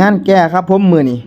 งานแก้ครับผมมือนี่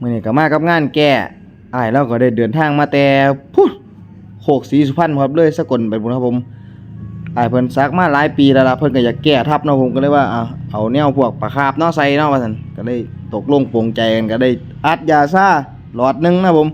มือนี่ก็มากับงานแก้อ้ายเราก็ได้เดินทางมาแต่พุโคกศรีสุพรรณครับเลยสกลไปบุญครับผมอ้ายเพิ่นซักมาหลายปีแล้วล่ะเพิ่นก็อยากแก้ทับเนาะผมก็เลยว่าเอาเอาแนวพวกปลาคาบเนาะใส่เนาะว่าซั่นก็เลยตกลงปลงใจกันก็ได้อัดยาซ่าหลอดหนึงนะผม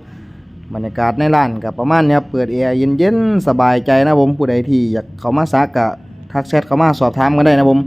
บรรยากาศในร้านก็ประมาณเนี้ยเปิดแอร์เย็นๆสบายใจนะผมผู้ใดที่อยากเข้ามาซักก็ทักแชทเข้ามาสอบถามกันได้นะผม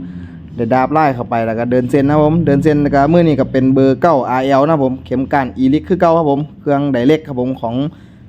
เดี๋ยวดาบไล่เข้าไปแล้วก็เดินเส้นนะผมเดินเส้นแล้วก็มือนี้ก็เป็นเบอร์เก้า RL นะผมเข็มการอีลิกคือเก้าครับผมเครื่องไดเล็กครับผมของ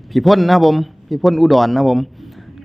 พี่พ่นนะผมพี่พ่นอุดรนะผม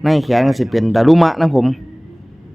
ในแขนก็สิเป็นดารุมะนะผม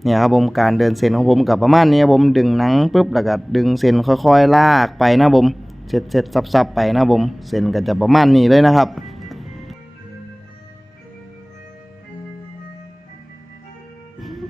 เนี่ยครับผมการเดินเส้นของผมกับประมาณนี้ครับผมดึงหนังปุ๊บแล้วก็ดึงเส้นค่อยๆลากไปนะผมเสร็จเสร็จซับๆไปนะผมเส้นก็จะประมาณนี้เลยนะครับ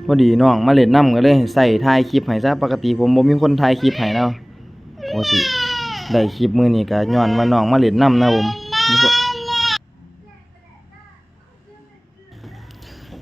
พอดีน้องมาเล่นน้ำก็เลยใส่ถ่ายคลิปให้ซะปกติผมบ่มีคนถ่ายคลิปให้เนาะโอ้สิได้คลิปมือนี้ก็ย้อนว่าน้องมาเล่นน้ำนะผม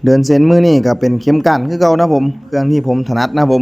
เดินเส้นมือนี้ก็เป็นเข็มกันคือเก่านะผม เครื่องที่ผมถนัดนะผม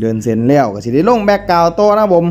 เดินเส้นแล้วก็สิได้ลงแบ็กกราวโตนะผม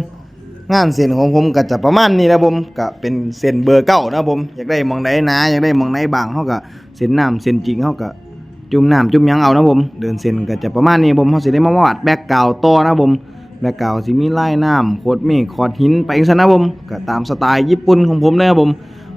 งานเส้นของผมก็จะประมาณนี้นะผมก็เป็นเส้นเบอร์เก้านะผมอยากได้มองใดหนาอยากได้มองไหนบางเฮาก็เส้นน้ำเส้นจริงเฮาก็ จุ่มน้ำจุ่มยังเอานะผม เดินเส้นก็จะประมาณนี้ผมเขาสิได้มาวาดแบ็กกราต่อนะผมแบ็กกราสิมีไลายน้ำโคดเมฆขอดหินไปอีกซะนะผมก็ตามสไตล์ญี่ปุ่นของผมเลยครับผม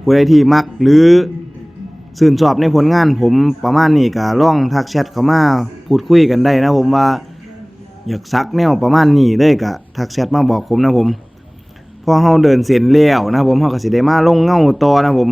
ผู้ใดที่มักหรือสื่นชอบในผลงานผมประมาณนี้ก็ลองทักแชทเข้ามาพูดคุยกันได้นะผมว่า อยากซักแนวประมาณนี้เลยก็ทักแชทมาบอกผมนะผมพอเฮาเดินเส้นแล้วนะผมเฮาก็สิได้มาลงเงาต่อนะผม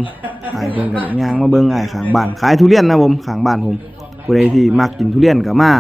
ไอ้เพิ่นก็ย่างมาเบิ่งไอ้ขางบ้านขายทุเรียนนะผมขางบ้านผม ผู้ใดที่มักกินทุเรียนก็มา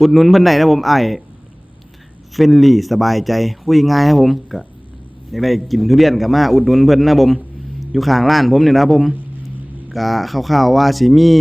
อุดหนุนเพิ่นได้นะผมไอ้เฟนลี่สบายใจคุยง่ายครับผมก็อยากได้กินทุเรียนก็มาอุดหนุนเพิ่นนะผมอยู่ข้างร้านผมนี่นะครับผมก็คร่าวๆว่าสิมี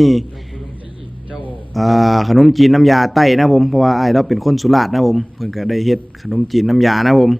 อ่าขนมจีนน้ำยาไต้นะผมเพราะว่าไอ้เราเป็นคนสุราษฎร์นะผมเพิ่นก็ได้เฮ็ดขนมจีนน้ำยานะผม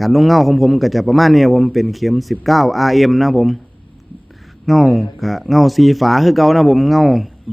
การลงเงาของผมก็จะประมาณนี้ผมเป็นเข็ม 19 RM นะผมเงาก็เงาสีฟ้าคือเก่านะผมเงา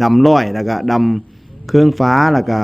ดำร้อยแล้วก็ดำเครื่องฟ้าแล้วก็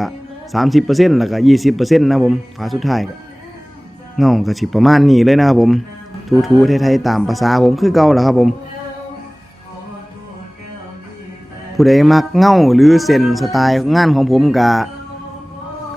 30%แล้วก็20%นต์นะผมฟ้าสุดท้ายก็เงาก็สิประมาณนี้เลยนะครับผมทูๆไทยๆตามภาษาผมคือเก่าแหล้วครับผม ผู้ใดมักเงาหรือเส้นสไตล์งานของผมก็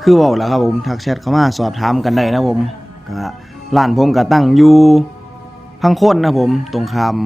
คือเว้าแหล้วครับผมทักแชทเข้ามาสอบถามกันได้นะผมก็ร้านผมก็ตั้งอยู่พังโคนนะผม ตรงข้าม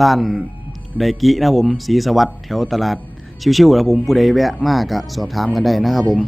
ร้านไดกินะผมศรีสวัสดิ์แถวตลาด ชิวๆแล้วผมผู้ใดแวะมากก็สอบถามกันได้นะครับผม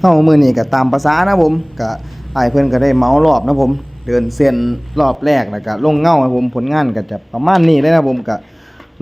เฮามือนี้ก็ตามภาษานะผมก็อ้เพิ่อนก็ได้เมาส์รอบนะผม เดินเส้นรอบแรกแล้วก็ลงเงานะผมผลงานก็จะประมาณนี้เลยนะผมก็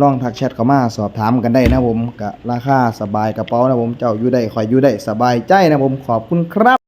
ลองทักแชทเข้ามาสอบถามกันได้นะผมก็ราคาสบายกระเป๋านะผมเจ้าอยู่ได้คอยอยู่ได้สบายใจนะผมขอบคุณครับ